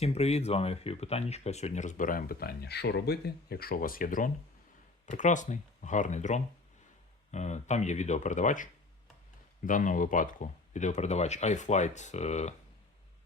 Всім привіт! З вами Питаннячка. Сьогодні розбираємо питання, що робити, якщо у вас є дрон. Прекрасний, гарний дрон. Е, Там є відеопередавач. В даному випадку відеопередавач iFlight е,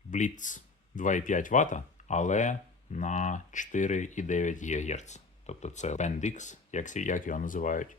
Blitz 2,5 Вт, але на 4,9 ГГц. Тобто це BandX, як його називають.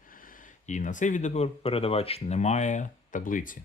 І на цей відеопередавач немає таблиці.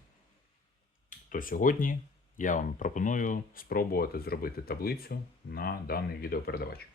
То сьогодні я вам пропоную спробувати зробити таблицю на даний відеопередавач.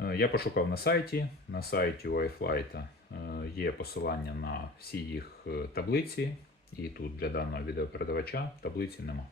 Е, Я пошукав на сайті. На сайті у iFlight е, є посилання на всі їх е, таблиці, і тут для даного відеопередавача таблиці нема.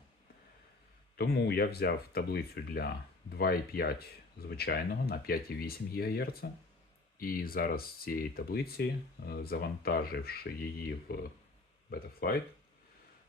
Тому я взяв таблицю для 2,5 звичайного на 5,8 ГГц. І зараз з цієї таблиці, завантаживши її в Betaflight,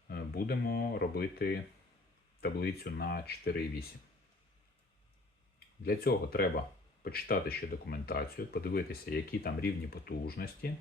будемо робити таблицю на 4,8. Для цього треба почитати ще документацію, подивитися, які там рівні потужності.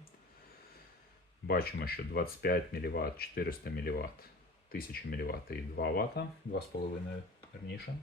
Бачимо, що 25 мВт, 400 мВт, 1000 мВт і 2 Вт, 2,5 верніше.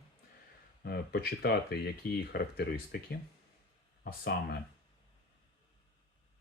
Е, Почитати, які характеристики, а саме,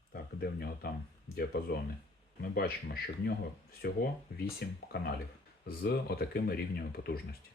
так, де в нього там діапазони. Ми бачимо, що в нього всього 8 каналів з отакими рівнями потужності.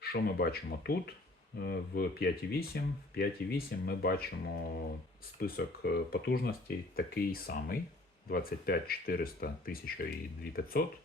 Що ми бачимо тут? Е, В 5.8. В 5.8 ми бачимо список е, потужностей такий самий: 25 400 1000 2500.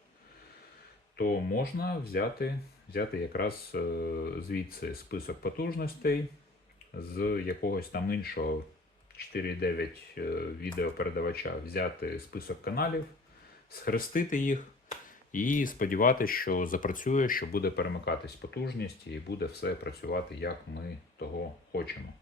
То можна взяти, взяти якраз е, звідси список потужностей з якогось там іншого 4.9 е, відеопередавача, взяти список каналів, схрестити їх і сподіватися, що запрацює, що буде перемикатись потужність і буде все працювати, як ми того хочемо.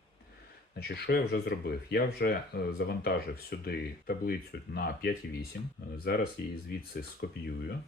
Значить, що я вже зробив? Я вже е, завантажив сюди таблицю на 5.8. Е, Зараз її звідси скопіюю.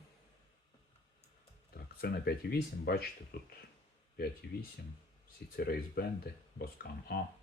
Так, це на 5.8. Бачите, тут 5.8, всі ці рейсбенди, боскам А.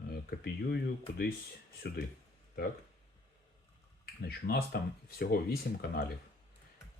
Е, Копіюю кудись сюди. Так? Значить, у нас там всього 8 каналів.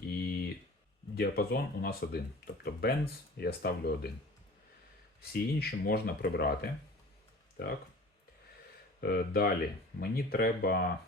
І діапазон у нас один. Тобто бенз я ставлю один. Всі інші можна прибрати. Так. Е, Далі мені треба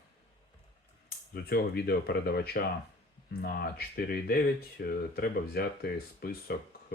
з цього відеопередавача на 4.9 е, треба взяти список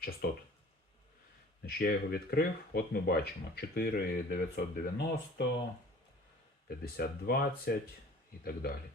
частот. Я його відкрив. От ми бачимо 4990, 5020 і так далі.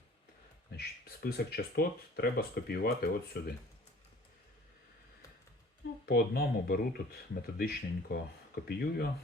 Значить, список частот треба скопіювати от сюди. Ну, по одному беру тут методичненько копіюю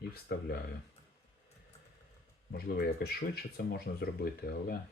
і вставляю. Можливо, якось швидше це можна зробити, але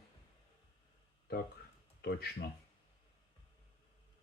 так точно,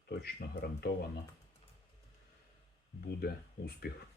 точно гарантовано буде успіх.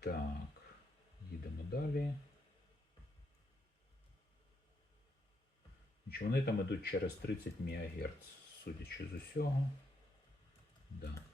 Так, їдемо далі. Значить, Вони там йдуть через 30 МГц, судячи з усього. Да.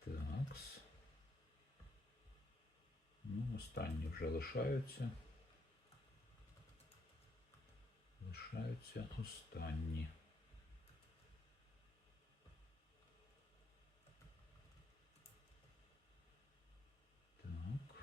Такс. Ну, останні вже лишаються. Лишаються останні. Так.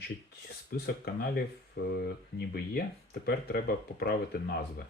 Значить, список каналів е, ніби є. Тепер треба поправити назви.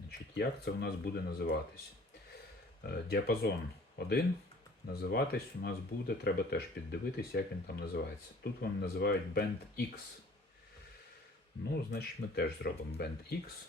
Значить, як це у нас буде називатись? Е, діапазон 1 називатись у нас буде, треба теж піддивитись, як він там називається. Тут вони називають Band X. Ну, значить, ми теж зробимо Band X.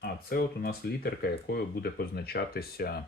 А, це от у нас літерка, якою буде позначатися,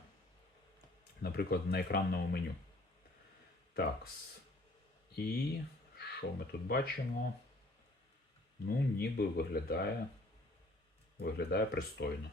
наприклад, на екранному меню. Так. І що ми тут бачимо? Ну, ніби виглядає, виглядає пристойно.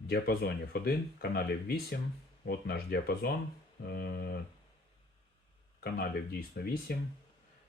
Діапазонів 1, каналів 8. От наш діапазон. Е, Каналів дійсно 8.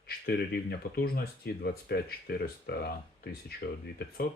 4 рівня потужності, 25 400 1500.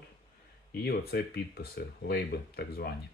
І оце підписи, лейби так звані.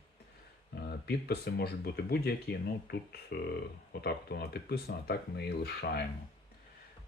Е, Підписи можуть бути будь-які. Ну тут е, отак от воно підписано, так ми і лишаємо.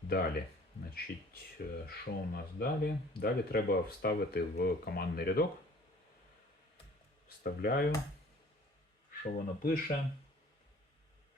Далі. Значить, е, що у нас далі? Далі треба вставити в командний рядок. Вставляю, що воно пише.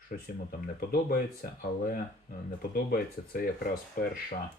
Щось йому там не подобається, але е, не подобається це якраз перша,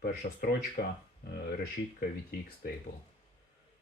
перша строчка е, решітка VTX Table.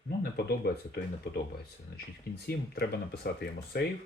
Ну, не подобається, то і не подобається. Значить, в кінці треба написати йому save,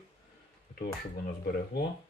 для того, щоб воно зберегло.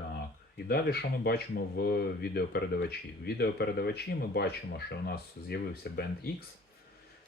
Так. І далі, що ми бачимо в відеопередавачі? В відеопередавачі ми бачимо, що у нас з'явився Band X.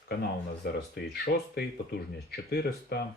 Канал у нас зараз стоїть 6, потужність 400.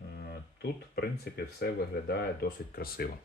Е, Тут, в принципі, все виглядає досить красиво.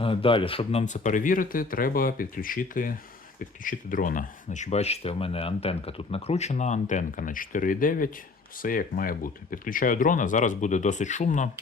Е, Далі, щоб нам це перевірити, треба підключити, підключити дрона. Значить, бачите, у мене антенка тут накручена, антенка на 4,9, все як має бути. Підключаю дрона, зараз буде досить шумно.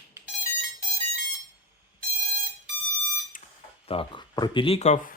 Так, пропілікав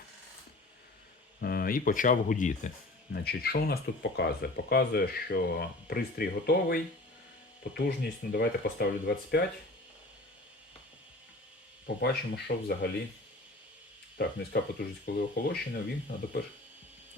е, і почав гудіти. Значить, що у нас тут показує? Показує, що пристрій готовий. Потужність, ну давайте поставлю 25. Побачимо, що взагалі. Так, низька потужність, коли охолощена, він до першого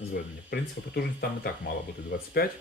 зведення. В принципі, потужність там і так мала бути 25.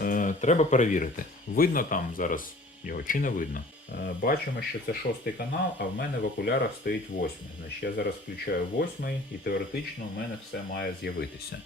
Е, треба перевірити. Видно там зараз його чи не видно. Е, бачимо, що це шостий канал, а в мене в окулярах стоїть восьмий. Значить, я зараз включаю восьмий і теоретично в мене все має з'явитися.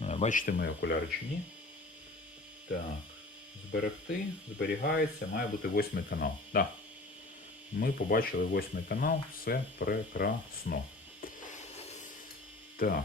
Е, бачите мої окуляри чи ні? Так. Зберегти, зберігається, має бути восьмий канал. Да. Ми побачили восьмий канал, все прекрасно. Так,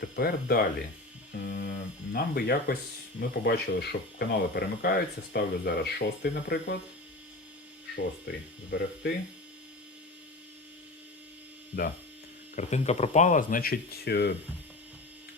тепер далі. Е, Нам би якось. Ми побачили, що канали перемикаються. Ставлю зараз шостий, наприклад. Шостий зберегти. Да. Картинка пропала, значить, е,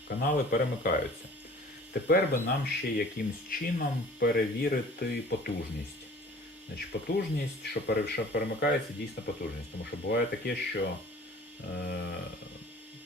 канали перемикаються. Тепер би нам ще якимсь чином перевірити потужність. Значить, потужність, що, перемикається дійсно потужність. Тому що буває таке, що е,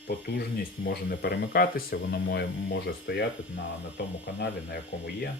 потужність може не перемикатися, воно може, може стояти на, на тому каналі, на якому є,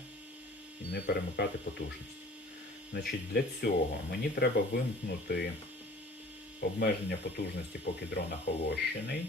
і не перемикати потужність. Значить, для цього мені треба вимкнути обмеження потужності, поки дрон охолощений.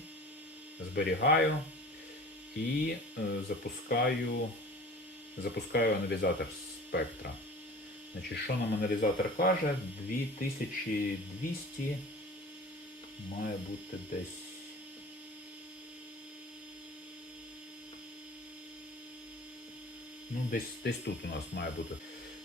Зберігаю і е, запускаю, запускаю аналізатор спектра. Значить, що нам аналізатор каже? 2200 має бути десь. Ну, десь, десь тут у нас має бути.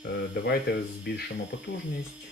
Е, Давайте збільшимо потужність.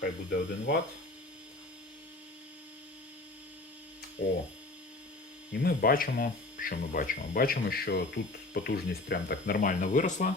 Хай буде 1 Вт. О, і ми бачимо, що ми бачимо? Бачимо, що тут потужність прям так нормально виросла.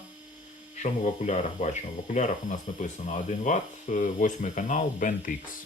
Що ми в окулярах бачимо? В окулярах у нас написано 1 Вт, 8 канал, Band X.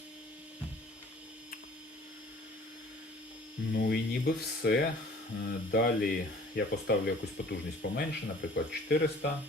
Ну і ніби все. Е, Далі я поставлю якусь потужність поменше, наприклад, 400.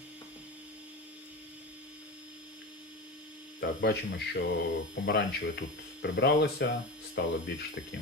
Так, бачимо, що помаранчеве тут прибралося, стало більш таким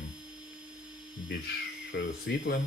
більш е, світлим.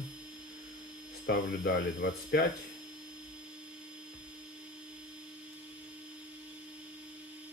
Ставлю далі 25.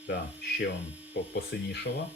Так, ще он по- посинішало.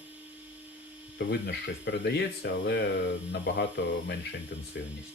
То видно, що щось передається, але набагато менша інтенсивність.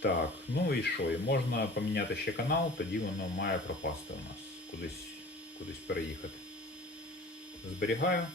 Так, ну і що? І можна поміняти ще канал, тоді воно має пропасти у нас. Кудись, кудись переїхати. Зберігаю.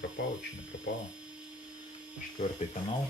Пропало чи не пропало? Четвертий канал.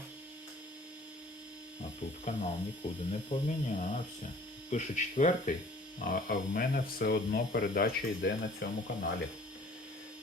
А тут канал нікуди не помінявся. Пише четвертий, а, а в мене все одно передача йде на цьому каналі.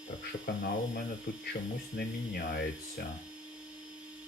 Так що канал у мене тут чомусь не міняється.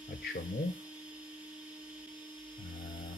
А чому? Е,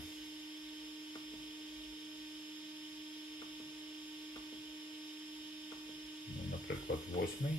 Ну, наприклад, восьмий.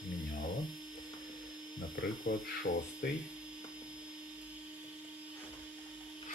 Поміняло. Наприклад, шостий.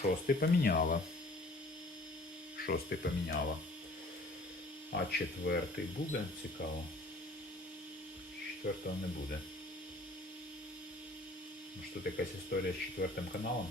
Шостий поміняла. Шостий поміняла. А четвертий буде? Цікаво. Четвертого не буде. Може тут якась історія з четвертим каналом.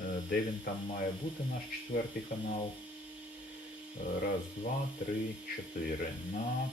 Е, Де він там має бути, наш четвертий канал? Е, Раз, два, три, чотири. На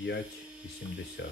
5,80.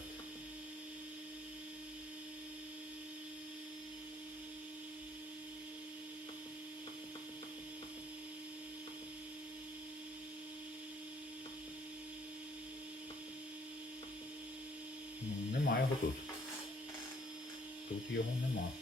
Ну, Нема його тут. Тут його нема.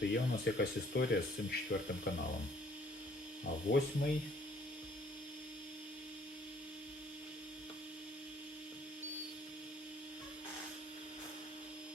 То є у нас якась історія з цим четвертим каналом. А восьмий.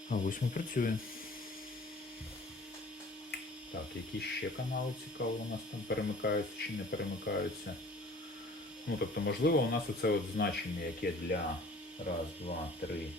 А восьмий працює. Так, які ще канали цікаво у нас там перемикаються чи не перемикаються. Ну, тобто, можливо, у нас оце от значення, яке для раз, два, три,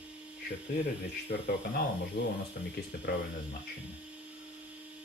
чотири, для четвертого каналу, можливо, у нас там якесь неправильне значення.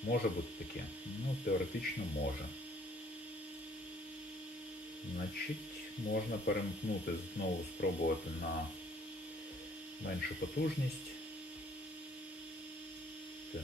Може бути таке. Ну, теоретично може. Значить, можна перемкнути, знову спробувати на меншу потужність. Так.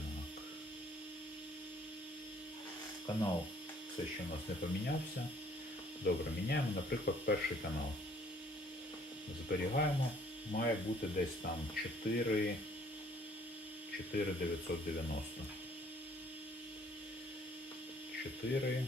Канал все ще у нас не помінявся. Добре, міняємо, наприклад, перший канал. Зберігаємо. Має бути десь там 4, 4990. 4.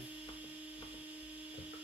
Так.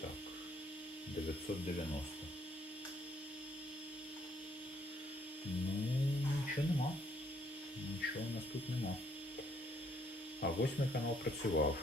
Так. 990. Ну, нічого нема. Нічого у нас тут нема. А восьмий канал працював.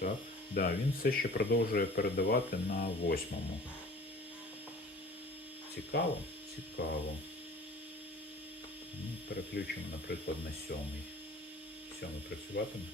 Так. Да, він все ще продовжує передавати на восьмому. Цікаво? Цікаво. Ну, переключимо, наприклад, на сьомий. Сьомий працюватиме.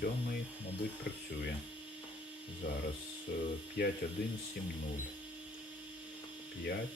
Сьомий, мабуть, працює. Зараз е, 5.1.7.0. 5.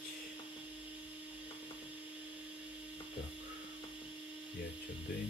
Так. 5.1.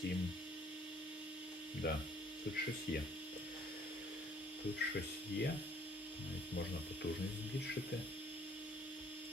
7. Да, тут щось є. Тут щось є. Навіть можна потужність збільшити.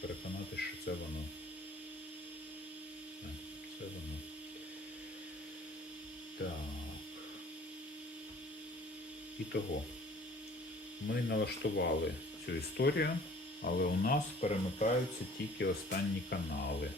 Переконати, що це воно. Так, це воно. Так. І того. Ми налаштували цю історію, але у нас перемикаються тільки останні канали.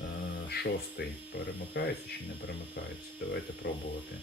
Е, Шостий перемикається чи не перемикається? Давайте пробувати.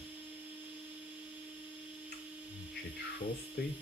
Значить, шостий.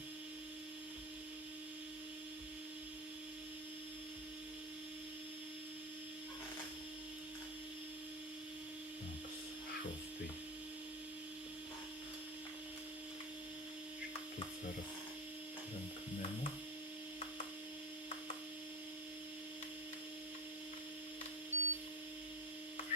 Так, шостий. Тут зараз перемкнемо.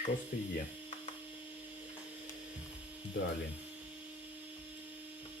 Шостий є. Далі.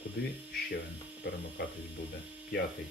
Куди ще він перемикатись буде? П'ятий.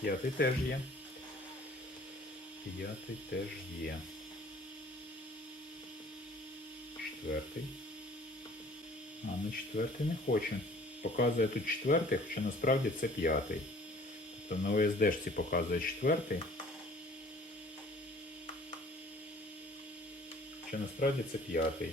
П'ятий теж є. П'ятий теж є. Четвертий. А, ну четвертий не хоче. Показує тут четвертий, хоча насправді це п'ятий. Тобто на OSD-шці показує четвертий. Хоча насправді це п'ятий.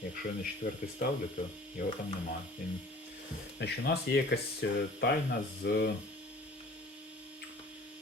Якщо я на четвертий ставлю, то його там немає. Він... Значить, у нас є якась е, тайна з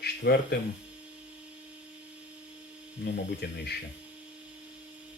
четвертим, ну, мабуть, і нижче.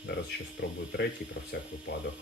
Зараз ще спробую третій про всяк випадок.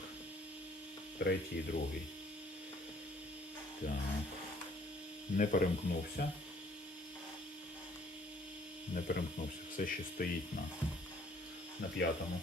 Третій і другий. Так. Не перемкнувся. Не перемкнувся. Все ще стоїть на, на п'ятому.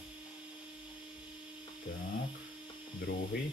Так. Другий.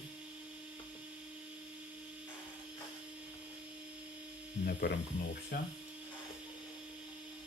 Не перемкнувся.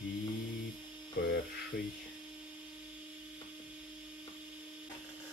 І перший.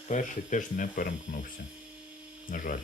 Перший теж не перемкнувся. На жаль.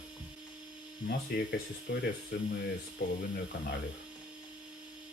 У нас є якась історія з цими з половиною каналів.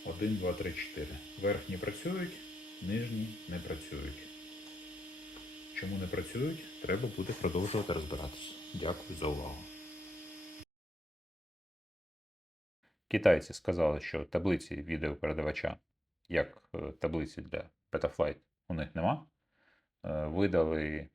1, 2, 3, 4. Верхні працюють, нижні не працюють. Чому не працюють, треба буде продовжувати розбиратися. Дякую за увагу. Китайці сказали, що таблиці відеопередавача, як е, таблиці для Betaflight, у них нема. Е, Видали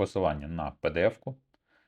посилання на PDF-ку.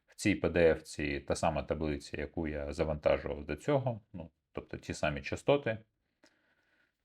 В цій PDF-ці та сама таблиця, яку я завантажував до цього, ну, тобто ті самі частоти.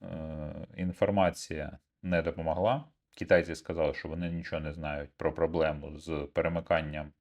Е, Інформація не допомогла. Китайці сказали, що вони нічого не знають про проблему з перемиканням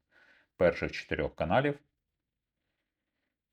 перших чотирьох каналів.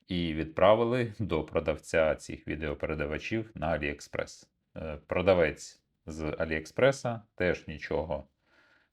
І відправили до продавця цих відеопередавачів на AliExpress. Е, Продавець з AliExpress теж нічого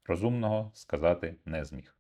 розумного сказати не зміг.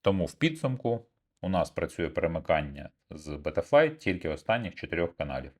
Тому в підсумку у нас працює перемикання з Betaflight тільки останніх чотирьох каналів: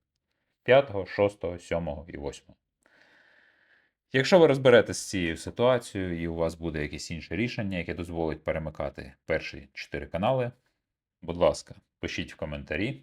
5, 6, 7 і 8. Якщо ви розберетесь з цією ситуацією і у вас буде якесь інше рішення, яке дозволить перемикати перші 4 канали, будь ласка, пишіть в коментарі.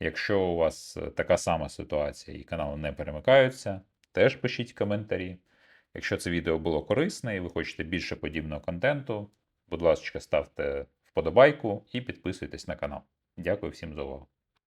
Якщо у вас е, така сама ситуація і канали не перемикаються, теж пишіть коментарі. Якщо це відео було корисне і ви хочете більше подібного контенту, будь ласка, ставте вподобайку і підписуйтесь на канал. Дякую всім за увагу.